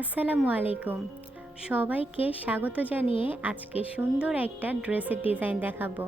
আসসালামু আলাইকুম। সবাইকে স্বাগত জানিয়ে আজকে সুন্দর একটা ড্রেসের ডিজাইন দেখাবো।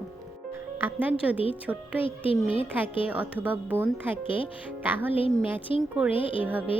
আপনার যদি ছোট্ট একটি মেয়ে থাকে অথবা বোন থাকে, তাহলে ম্যাচিং করে এভাবে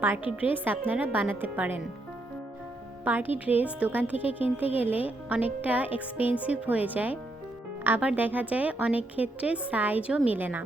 পার্টি ড্রেস আপনারা বানাতে পারেন। পার্টি ড্রেস দোকান থেকে কিনতে গেলে অনেকটা এক্সপেন্সিভ হয়ে যায়। আবার দেখা যায় অনেক ক্ষেত্রে সাইজও মেলে না।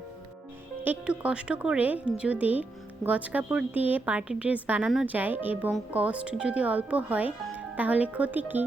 একটু কষ্ট করে যদি গজ কাপড় দিয়ে পার্টি ড্রেস বানানো যায় এবং কস্ট যদি অল্প হয়, তাহলে ক্ষতি কি?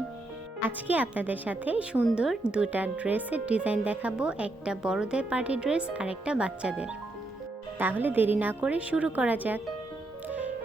আজকে আপনাদের সাথে সুন্দর দুটা ড্রেসের ডিজাইন দেখাবো, একটা বড়দের পার্টি ড্রেস আর একটা বাচ্চাদের। তাহলে দেরি না করে শুরু করা যাক।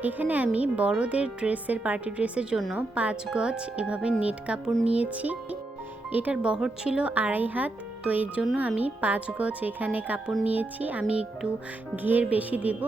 এখানে আমি বড়দের ড্রেসের পার্টি ড্রেসের জন্য পাঁচ গজ এভাবে নেট কাপড় নিয়েছি। এটার বহর ছিল আড়াই হাত, তো এর জন্য আমি পাঁচ গজ এখানে কাপড় নিয়েছি। আমি একটু ঘের বেশি দিব।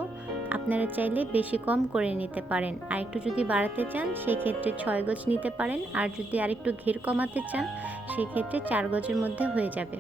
আপনারা চাইলে বেশি কম করে নিতে পারেন। আর একটু যদি বাড়াতে চান, সেক্ষেত্রে ছয় গজ নিতে পারেন। আর যদি আরেকটু ঘের কমাতে চান, সেক্ষেত্রে চার গজের মধ্যে হয়ে যাবে।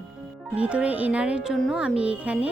ভিতরে এনারের জন্য আমি এখানে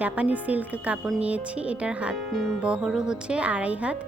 জাপানি সিল্ক কাপড় নিয়েছি। এটার হাত বহরও হচ্ছে আড়াই হাত।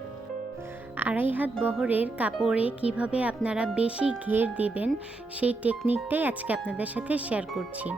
আড়াই হাত বহরের কাপড়ে কীভাবে আপনারা বেশি ঘের দিবেন, সেই টেকনিকটাই আজকে আপনাদের সাথে শেয়ার করছি।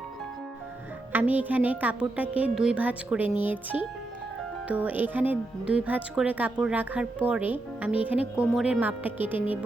আমি এখানে কাপড়টাকে দুই ভাঁজ করে নিয়েছি। তো এখানে দুই ভাঁজ করে কাপড় রাখার পরে আমি এখানে কোমরের মাপটা কেটে নেব।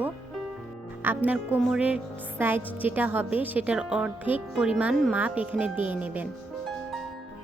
আপনার কোমরের সাইজ যেটা হবে সেটার অর্ধেক পরিমাণ মাপ এখানে দিয়ে নেবেন।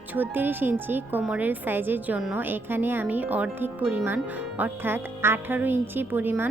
ছত্রিশ ইঞ্চি কোমরের সাইজের জন্য এখানে আমি অর্ধেক পরিমাণ অর্থাৎ আঠারো ইঞ্চি পরিমাণ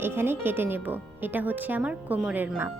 এখানে কেটে নেব। এটা হচ্ছে আমার কোমরের মাপ।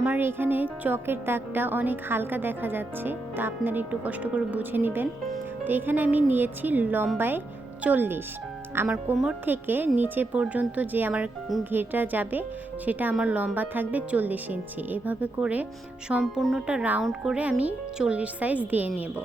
আমার এখানে চকের দাগটা অনেক হালকা দেখা যাচ্ছে, তা আপনারা একটু কষ্ট করে বুঝে নেবেন। তো এখানে আমি নিয়েছি লম্বায় চল্লিশ। আমার কোমর থেকে নিচে পর্যন্ত যে আমার ঘেরটা যাবে, সেটা আমার লম্বা থাকবে চল্লিশ ইঞ্চি। এভাবে করে সম্পূর্ণটা রাউন্ড করে আমি চল্লিশ সাইজ দিয়ে নেব।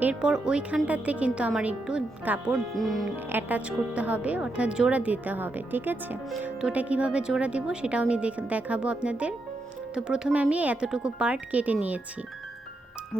এরপর ওইখানটাতে কিন্তু আমার একটু কাপড় অ্যাটাচ করতে হবে, অর্থাৎ জোড়া দিতে হবে, ঠিক আছে? তো ওটা কীভাবে জোড়া দিব সেটাও আমি দেখ- দেখাবো আপনাদের। তো প্রথমে আমি এতটুকু পার্ট কেটে নিয়েছি।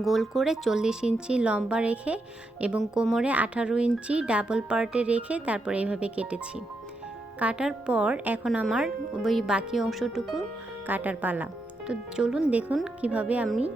গোল করে চল্লিশ ইঞ্চি লম্বা রেখে এবং কোমরে আঠারো ইঞ্চি ডাবল পার্টে রেখে তারপর এইভাবে কেটেছি। কাটার পর এখন আমার ওই বাকি অংশটুকু কাটার পালা। তো চলুন দেখুন কীভাবে আমি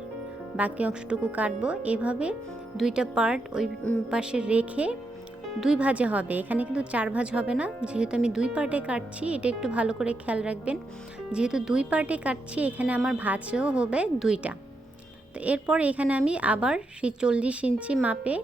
বাকি অংশটুকু কাটবো। এভাবে দুইটা পার্ট ওই পাশে রেখে দুই ভাজে হবে। এখানে কিন্তু চার ভাজ হবে না। যেহেতু আমি দুই পার্টে কাটছি, এটা একটু ভালো করে খেয়াল রাখবেন। যেহেতু দুই পার্টে কাটছি, এখানে আমার ভাজও হবে দুইটা। তো এরপর এখানে আমি আবার সেই চল্লিশ ইঞ্চি মাপে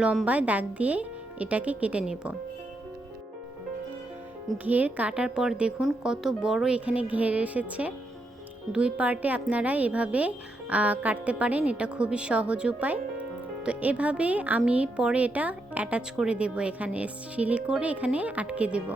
লম্বায় দাগ দিয়ে এটাকে কেটে নেব। ঘের কাটার পর দেখুন কত বড় এখানে ঘের এসেছে। দুই পার্টে আপনারা এভাবে কাটতে পারেন, এটা খুবই সহজ উপায়। তো এভাবে আমি পরে এটা অ্যাটাচ করে দেব এখানে সিলি করে এখানে আটকে দেব।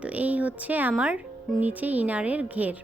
তো এই হচ্ছে আমার নিচে ইনারের ঘের।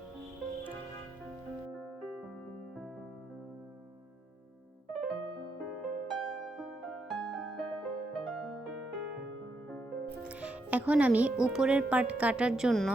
এখন আমি উপরের পার্ট কাটার জন্য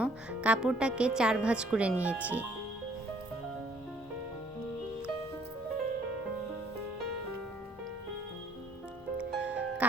কাপড়টাকে চার ভাঁজ করে নিয়েছি।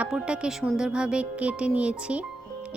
কাপড়টাকে সুন্দরভাবে কেটে নিয়েছি।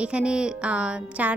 এখানে চার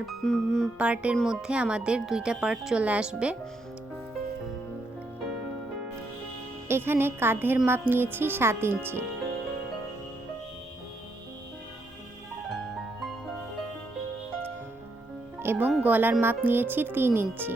পার্টের মধ্যে আমাদের দুইটা পার্ট চলে আসবে। এখানে কাঁধের মাপ নিয়েছি সাত ইঞ্চি। এবং গলার মাপ নিয়েছি তিন ইঞ্চি।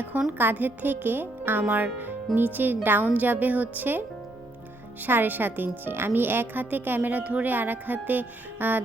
এখন কাঁধের থেকে আমার নিচে ডাউন যাবে হচ্ছে সাড়ে সাত ইঞ্চি। আমি এক হাতে ক্যামেরা ধরে আর এক হাতে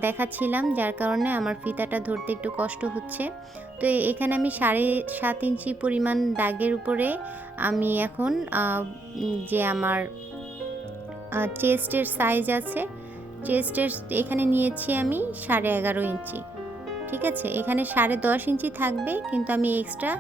দেখাচ্ছিলাম, যার কারণে আমার ফিতাটা ধরতে একটু কষ্ট হচ্ছে। তো এখানে আমি সাড়ে সাত ইঞ্চি পরিমাণ দাগের উপরে আমি এখন যে আমার চেস্টের সাইজ আছে, চেস্টের এখানে নিয়েছি আমি সাড়ে এগারো ইঞ্চি। ঠিক আছে? এখানে সাড়ে দশ ইঞ্চি থাকবে, কিন্তু আমি এক্সট্রা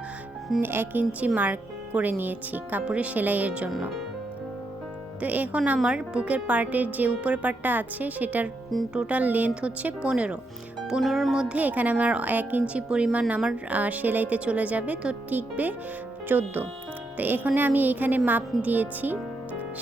এক ইঞ্চি মার্ক করে নিয়েছি কাপড়ের সেলাইয়ের জন্য। তো এখন আমার বুকের পার্টের যে উপরের পার্টটা আছে, সেটার টোটাল লেন্থ হচ্ছে পনেরো। পনেরোর মধ্যে এখানে আমার এক ইঞ্চি পরিমাণ আমার সেলাইতে চলে যাবে, তো টিকবে চোদ্দ। তো এখানে আমি এখানে মাপ দিয়েছি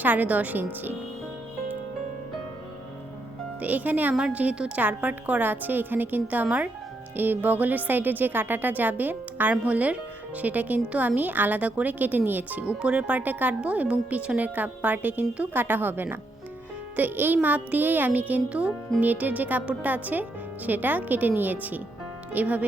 সাড়ে দশ ইঞ্চি। তো এখানে আমার যেহেতু চার পার্ট করা আছে, এখানে কিন্তু আমার এই বগলের সাইডে যে কাটাটা যাবে আর্ম হোলের সেটা কিন্তু আমি আলাদা করে কেটে নিয়েছি। উপরের পার্টে কাটবো এবং পিছনের পার্টে কিন্তু কাটা হবে না। তো এই মাপ দিয়েই আমি কিন্তু নেটের যে কাপড়টা আছে, সেটা কেটে নিয়েছি। এভাবে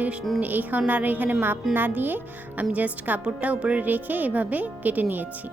এইখান আর এখানে মাপ না দিয়ে আমি জাস্ট কাপড়টা উপরে রেখে এভাবে কেটে নিয়েছি।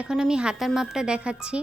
এখন আমি হাতার মাপটা দেখাচ্ছি।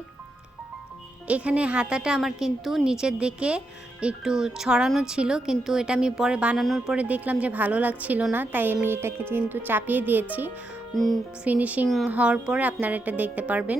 এখানে হাতাটা আমার কিন্তু নিচের দিকে একটু ছড়ানো ছিল, কিন্তু এটা আমি পরে বানানোর পরে দেখলাম যে ভালো লাগছিল না, তাই আমি এটাকে কিন্তু চাপিয়ে দিয়েছি। ফিনিশিং হওয়ার পরে আপনারা এটা দেখতে পারবেন।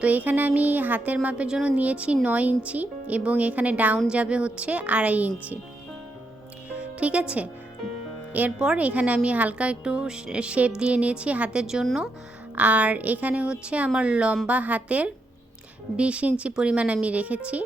তো এখানে আমি হাতের মাপের জন্য নিয়েছি নয় ইঞ্চি এবং এখানে ডাউন যাবে হচ্ছে আড়াই ইঞ্চি। ঠিক আছে? এরপর এখানে আমি হালকা একটু শেপ দিয়ে নিয়েছি হাতের জন্য। আর এখানে হচ্ছে আমার লম্বা হাতের বিশ ইঞ্চি পরিমাণ আমি রেখেছি।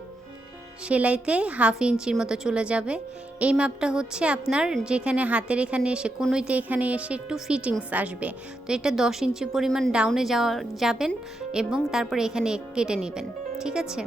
সেলাইতে হাফ ইঞ্চির মতো চলে যাবে। এই মাপটা হচ্ছে আপনার যেখানে হাতের এখানে এসে, কোনোইতে এখানে এসে একটু ফিটিংস আসবে। তো এটা দশ ইঞ্চি পরিমাণ ডাউনে যাওয়া, যাবেন এবং তারপর এখানে কেটে নেবেন। ঠিক আছে?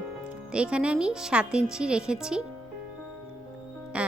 তো এখানে আমি সাত ইঞ্চি রেখেছি।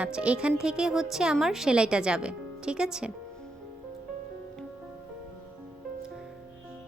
আচ্ছা এখান থেকে হচ্ছে আমার সেলাইটা যাবে। ঠিক আছে?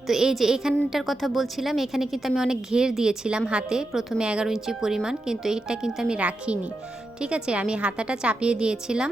তো এই যে এখানটার কথা বলছিলাম, এখানে কিন্তু আমি অনেক ঘের দিয়েছিলাম হাতে, প্রথমে এগারো ইঞ্চি পরিমাণ, কিন্তু এটা কিন্তু আমি রাখিনি। ঠিক আছে, আমি হাতাটা চাপিয়ে দিয়েছিলাম।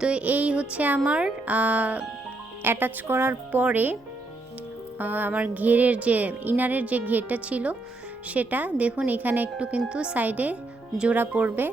তো এই হচ্ছে আমার অ্যাটাচ করার পরে আমার ঘেরের যে, ইনারের যে ঘেরটা ছিল, সেটা দেখুন এখানে একটু কিন্তু সাইডে জোড়া পড়বে।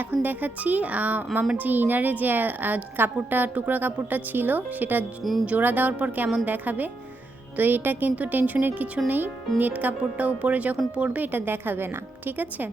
এখন দেখাচ্ছি আমার যে ইনারে যে কাপড়টা, টুকরা কাপড়টা ছিল, সেটা জোড়া দেওয়ার পর কেমন দেখাবে? তো এটা কিন্তু টেনশনের কিছু নেই, নেট কাপড়টা উপরে যখন পড়বে এটা দেখাবে না, ঠিক আছে?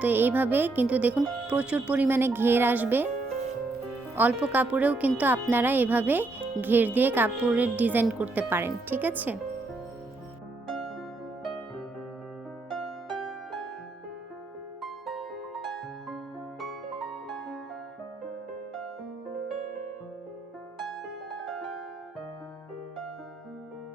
তো এইভাবে কিন্তু দেখুন প্রচুর পরিমাণে ঘের আসবে। অল্প কাপড়েও কিন্তু আপনারা এভাবে ঘের দিয়ে কাপড়ের ডিজাইন করতে পারেন, ঠিক আছে?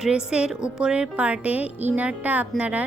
ড্রেসের উপরের পার্টে ইনারটা আপনারা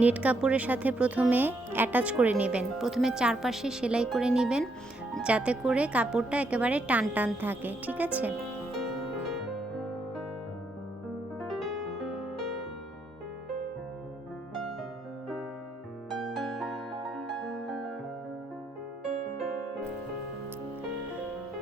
নেট কাপড়ের সাথে প্রথমে অ্যাটাচ করে নেবেন। প্রথমে চারপাশে সেলাই করে নেবেন যাতে করে কাপড়টা একেবারে টান টান থাকে, ঠিক আছে?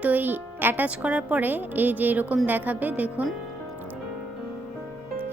তো এই অ্যাটাচ করার পরে এই যে এরকম দেখাবে, দেখুন।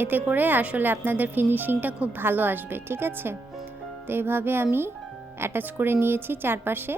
এতে করে আসলে আপনাদের ফিনিশিংটা খুব ভালো আসবে, ঠিক আছে? তো এইভাবে আমি অ্যাটাচ করে নিয়েছি চারপাশে।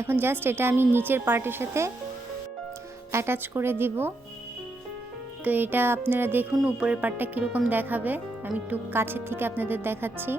এখন জাস্ট এটা আমি নিচের পার্টের সাথে অ্যাটাচ করে দিব। তো এটা আপনারা দেখুন উপরের পার্টটা কীরকম দেখাবে। আমি একটু কাছের থেকে আপনাদের দেখাচ্ছি।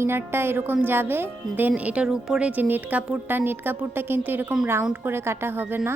ইনারটা এরকম যাবে দেন এটার উপরে যে নেট কাপড়টা নেট কাপড়টা কিন্তু এরকম রাউন্ড করে কাটা হবে না।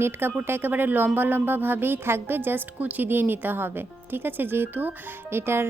নেট কাপড়টা একেবারে লম্বা লম্বাভাবেই থাকবে জাস্ট কুচি দিয়ে নিতে হবে, ঠিক আছে? যেহেতু এটার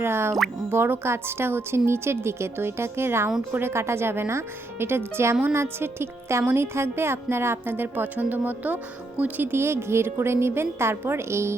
বড় কাজটা হচ্ছে নিচের দিকে, তো এটাকে রাউন্ড করে কাটা যাবে না। এটা যেমন আছে ঠিক তেমনই থাকবে, আপনারা আপনাদের পছন্দ মতো কুচি দিয়ে ঘের করে নেবেন, তারপর এই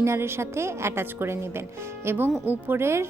ইনারের সাথে অ্যাটাচ করে নেবেন এবং উপরের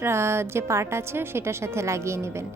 যে পার্ট আছে সেটার সাথে লাগিয়ে নেবেন।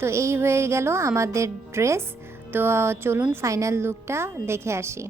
তো এই হয়ে গেল আমাদের ড্রেস তো চলুন ফাইনাল লুকটা দেখে আসি।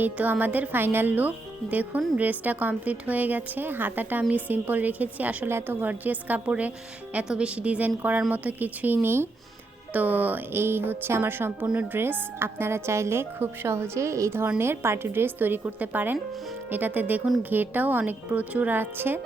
এই তো আমাদের ফাইনাল লুক দেখুন ড্রেসটা কমপ্লিট হয়ে গেছে। হাতাটা আমি সিম্পল রেখেছি। আসলে এত গর্জিয়াস কাপড়ে এত বেশি ডিজাইন করার মতো কিছুই নেই। তো এই হচ্ছে আমার সম্পূর্ণ ড্রেস আপনারা চাইলে খুব সহজে এই ধরনের পার্টি ড্রেস তৈরি করতে পারেন। এটাতে দেখুন ঘেটাও অনেক প্রচুর আছে।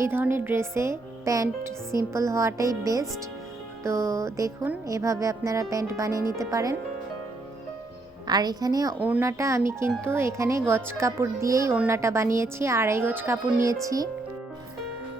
এই ধরনের ড্রেসে প্যান্ট সিম্পল হওয়াটাই বেস্ট। তো দেখুন, এভাবে আপনারা প্যান্ট বানিয়ে নিতে পারেন। আর এখানে ওড়নাটা আমি কিন্তু এখানে গজ কাপড় দিয়েই ওড়নাটা বানিয়েছি, আড়াই গজ কাপড় নিয়েছি।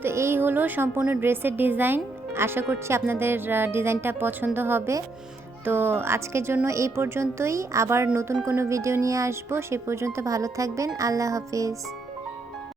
তো এই হলো সম্পূর্ণ ড্রেসের ডিজাইন। আশা করছি আপনাদের ডিজাইনটা পছন্দ হবে। তো আজকের জন্য এই পর্যন্তই। আবার নতুন কোনো ভিডিও নিয়ে আসব। সে পর্যন্ত ভালো থাকবেন। আল্লাহ হাফিজ।